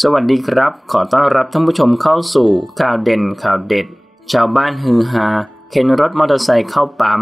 สวัสดีครับ ขอต้อนรับท่านผู้ชมเข้าสู่ข่าวเด่นข่าวเด็ด ชาวบ้านฮือฮาเข็นรถมอเตอร์ไซค์เข้าปั๊ม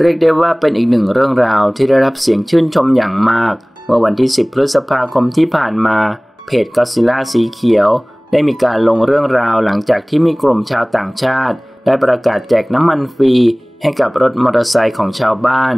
เรียกได้ว่าเป็นอีกหนึ่งเรื่องราวที่ได้รับเสียงชื่นชมอย่างมาก เมื่อวันที่ 10 พฤษภาคมที่ผ่านมา เพจก็ซิล่าสีเขียว ได้มีการลงเรื่องราวหลังจากที่มีกลุ่มชาวต่างชาติ ได้ประกาศแจกน้ำมันฟรี ให้กับรถมอเตอร์ไซค์ของชาวบ้าน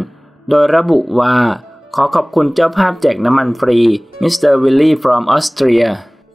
โดยระบุว่า ขอขอบคุณเจ้าภาพแจกน้ำมันฟรี Mister Willy from Austria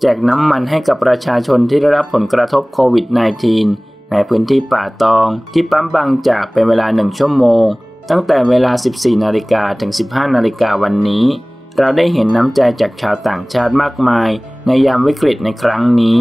แจกน้ำมันให้กับประชาชนที่ได้รับผลกระทบโควิด -19 ในพื้นที่ป่าตอง ที่ปั๊มบางจากเป็นเวลา 1 ชั่วโมง ตั้งแต่เวลา 14 นาฬิกาถึง 15 นาฬิกาวันนี้ เราได้เห็นน้ำใจจากชาวต่างชาติมากมาย ในยามวิกฤตในครั้งนี้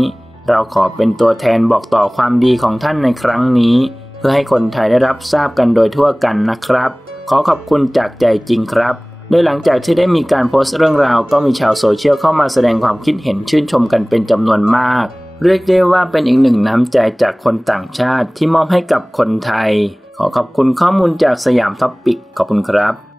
เราขอเป็นตัวแทนบอกต่อความดีของท่านในครั้งนี้ เพื่อให้คนไทยได้รับทราบกันโดยทั่วกันนะครับ ขอขอบคุณจากใจจริงครับ โดยหลังจากที่ได้มีการโพสต์เรื่องราวก็มีชาวโซเชียลเข้ามาแสดงความคิดเห็นชื่นชมกันเป็นจำนวนมาก เรียกได้ว่าเป็นอีกหนึ่งน้ำใจจากคนต่างชาติที่มอบให้กับคนไทย ขอขอบคุณข้อมูลจาก Siam Topic ขอบคุณครับ